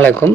আলাইকুম।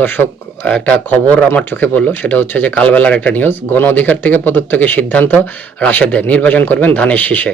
দর্শক, একটা খবর আমার চোখে পড়ল, সেটা হচ্ছে যে কালবেলার একটা নিউজ গণ অধিকার থেকে পদত্যাগের সিদ্ধান্ত রাশেদের নির্বাচন করবেন ধানের শীষে।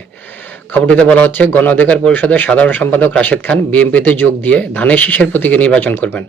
খবরটিতে বলা হচ্ছে, গণ অধিকার পরিষদের সাধারণ সম্পাদক রাশেদ খান বিএনপিতে যোগ দিয়ে ধানের শীষের প্রতীকে নির্বাচন করবেন।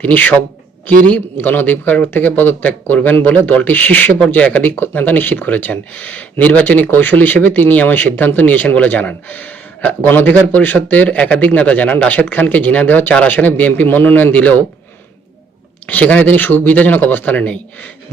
তিনি সবকিরই গণ অধিকার থেকে পদত্যাগ করবেন বলে দলটির শীর্ষ পর্যায়ে একাধিক নেতা নিশ্চিত করেছেন। নির্বাচনী কৌশল হিসেবে তিনি এমন সিদ্ধান্ত নিয়েছেন বলে জানান। গণঅধিকার পরিষদের একাধিক নেতা জানান, রাশেদ খানকে ঝিনাইদহ চার আসনে বিএনপি মনোনয়ন দিলেও সেখানে তিনি সুবিধাজনক অবস্থানে নেই।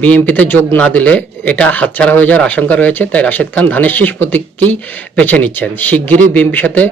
বিএনপিতে যোগ না দিলে এটা হাতছাড়া হয়ে যাওয়ার আশঙ্কা রয়েছে, তাই রাশেদ খান ধানের শীষ প্রতীককেই বেছে নিচ্ছেন। শিগগিরই বিএনপির সাথে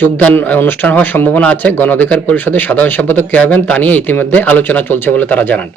যোগদান অনুষ্ঠান হওয়ার সম্ভাবনা আছে। গণঅধিকার পরিষদের সাধারণ সম্পাদক কে হবেন তা নিয়ে ইতিমধ্যে আলোচনা চলছে বলে তারা জানান।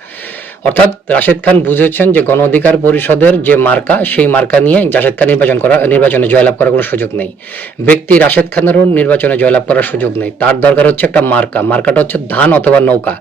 অর্থাৎ রাশেদ খান বুঝেছেন যে গণ অধিকার পরিষদের যে মার্কা, সেই মার্কা নিয়ে রাশেদ খান নির্বাচন করা, নির্বাচনে জয়লাভ করার কোনো সুযোগ নেই। ব্যক্তি রাশেদ খানেরও নির্বাচনে জয়লাভ করার সুযোগ নেই। তার দরকার হচ্ছে একটা মার্কা। মার্কাটা হচ্ছে ধান অথবা নৌকা।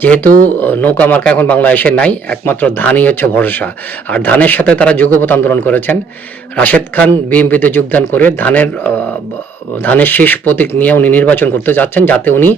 যেহেতু নৌকা মার্কা এখন বাংলাদেশে নাই, একমাত্র ধানই হচ্ছে ভরসা। আর ধানের সাথে তারা যুগপথ আন্দোলন করেছেন। রাশেদ খান বিএনপিতে যোগদান করে ধানের ধানের শেষ প্রতীক নিয়ে উনি নির্বাচন করতে যাচ্ছেন, যাতে উনি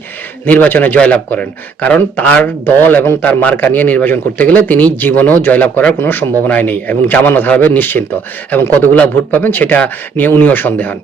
নির্বাচনে জয়লাভ করেন। কারণ তার দল এবং তার মার্কা নিয়ে নির্বাচন করতে গেলে তিনি জীবনেও জয়লাভ করার কোনো সম্ভাবনাই নেই এবং জামানত হবে নিশ্চিন্ত এবং কতগুলা ভোট পাবেন সেটা নিয়ে উনিও সন্দেহান।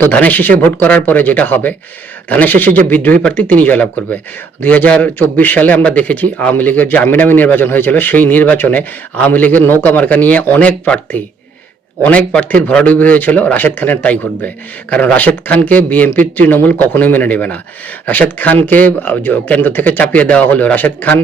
তো ধানের শেষে ভোট করার পরে যেটা হবে, ধানের শেষে যে বিদ্রোহী প্রার্থী তিনি জয়লাভ করবে। দুই হাজার চব্বিশ সালে আমরা দেখেছি আওয়ামী লীগের যে আমিনামি নির্বাচন হয়েছিল, সেই নির্বাচনে আওয়ামী লীগের নৌকা মার্কা নিয়ে অনেক প্রার্থী অনেক প্রার্থীর ভরাডুবি হয়েছিল, রাশেদ খানের তাই ঘটবে। কারণ রাশেদ খানকে বিএনপির তৃণমূল কখনোই মেনে নেবে না। রাশেদ খানকে কেন্দ্র থেকে চাপিয়ে দেওয়া হলো রাশেদ খান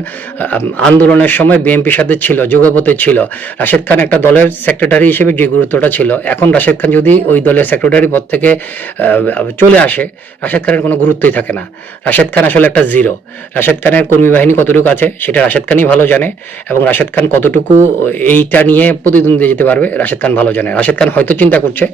আন্দোলনের সময় বিএনপির সাথে ছিল যুগপথে ছিল। রাশেদ খান একটা দলের সেক্রেটারি হিসেবে যে গুরুত্বটা ছিল, এখন রাশেদ খান যদি ওই দলের সেক্রেটারি পদ থেকে চলে আসে, রাশেদ খানের কোনো গুরুত্বই থাকে না। রাশেদ খান আসলে একটা জিরো রাশেদ খানের কর্মী বাহিনী কতটুকু আছে, সেটা রাশেদ খানই ভালো জানে এবং রাশেদ খান কতটুকু, এইটা নিয়ে প্রতিদ্বন্দ্বী যেতে পারবে, রাশেদ খান ভালো জানে রাশেদ খান হয়তো চিন্তা করছে,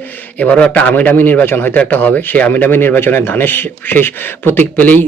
এবারও একটা আমিডামি নির্বাচন হয়তো একটা হবে। সেই আমিডামি নির্বাচনে ধানের শেষ প্রতীক পেলেই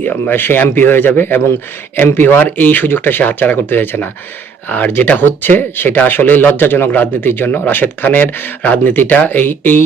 সে এমপি হয়ে যাবে এবং এমপি হওয়ার এই সুযোগটা সে হাতছাড়া করতে চাইছে না। আর যেটা হচ্ছে, সেটা আসলে লজ্জাজনক রাজনীতির জন্য। রাশেদ খানের রাজনীতিটা এই এই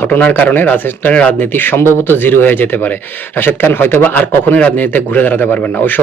ঘটনার কারণে রাশেদ খানের রাজনীতি সম্ভবত জিরো হয়ে যেতে পারে। রাশেদ খান হয়তোবা আর কখনোই রাজনীতিতে ঘুরে দাঁড়াতে পারবেন না। অবশ্য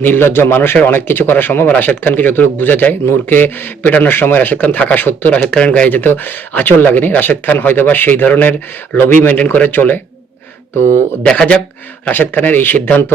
নির্লজ্জ মানুষের অনেক কিছু করা সম্ভব রাশেদ খানকে যতটুকু বোঝা যায়, নূরকে পেটানোর সময় রাশেদ খান থাকা সত্ত্বেও রাশেদ খানের গায়ে যেহেতু আচল লাগেনি। রাশেদ খান হয়তোবা সেই ধরনের লবি মেনটেন করে চলে। তো দেখা যাক, রাশেদ খানের এই সিদ্ধান্ত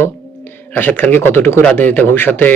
রাশেদ খানকে কতটুকু রাজনীতিতে ভবিষ্যতে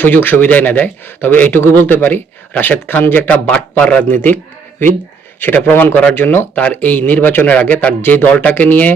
সুযোগ সুবিধা এনে দেয়, তবে এইটুকু বলতে পারি, রাশেদ খান যে একটা বাটপার রাজনীতিবিদ, সেটা প্রমাণ করার জন্য তার এই নির্বাচনের আগে তার যে দলটাকে নিয়ে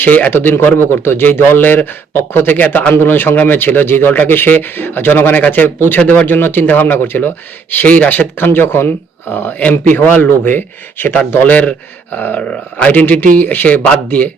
সে এতদিন গর্ব করতো যেই দলের পক্ষ থেকে এত আন্দোলন সংগ্রামে ছিল, যে দলটাকে সে জনগণের কাছে পৌঁছে দেওয়ার জন্য চিন্তা ভাবনা করছিল, সেই রাশেদ খান যখন এমপি হওয়ার লোভে সে তার দলের আইডেন্টিটি সে বাদ দিয়ে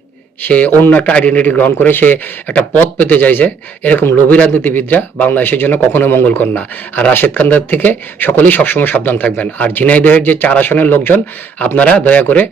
সে অন্য একটা আইডেন্টিটি গ্রহণ করে সে একটা পথ পেতে চাইছে এরকম লোভী রাজনীতিবিদরা বাংলাদেশের জন্য কখনোই মঙ্গলকর না। আর রাশেদ খানদের থেকে সকলেই সবসময় সাবধান থাকবেন। আর ঝিনাইদহের যে চার আসনের লোকজন, আপনারা দয়া করে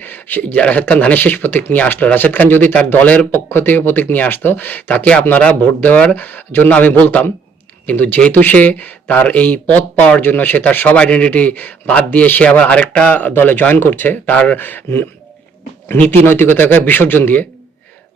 রাশেদ খান ধানের শেষ প্রতীক নিয়ে আসলো। রাশেদ খান যদি তার দলের পক্ষ থেকে প্রতীক নিয়ে আসতো, তাকে আপনারা ভোট দেওয়ার জন্য আমি বলতাম। কিন্তু যেহেতু সে তার এই পদ পাওয়ার জন্য সে তার সব আইডেন্টিটি বাদ দিয়ে সে আবার আরেকটা দলে জয়েন করছে, তার নীতি নৈতিকতাকে বিসর্জন দিয়ে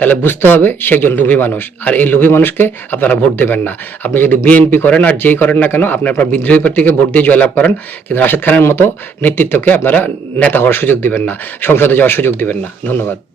তাহলে বুঝতে হবে সে একজন লোভী মানুষ। আর এই লোভী মানুষকে আপনারা ভোট দেবেন না। আপনি যদি বিএনপি করেন আর যেই করেন না কেন, আপনি আপনার বিদ্রোহী প্রার্থীকে ভোট দিয়ে জয়লাভ করেন, কিন্তু রাশেদ খানের মতো নেতৃত্বকে আপনারা নেতা হওয়ার সুযোগ দিবেন না, সংসদে যাওয়ার সুযোগ দিবেন না। ধন্যবাদ।